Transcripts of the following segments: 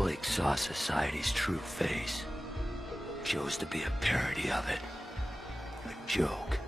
Blake saw society's true face. Chose to be a parody of it. A joke.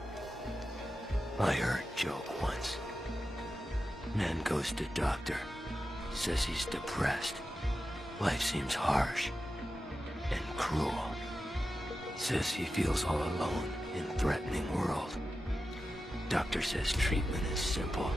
I heard joke once. Man goes to doctor. Says he's depressed. Life seems harsh. And cruel. Says he feels all alone in threatening world. Doctor says treatment is simple.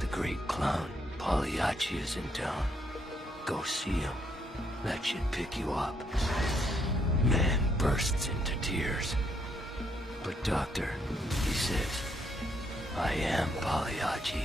The great clown, Pagliacci, is in town. Go see him. That should pick you up. Man bursts into tears. But doctor, he says, I am Pagliacci.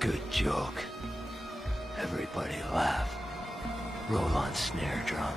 Good joke. Everybody laugh. Roll on snare drum.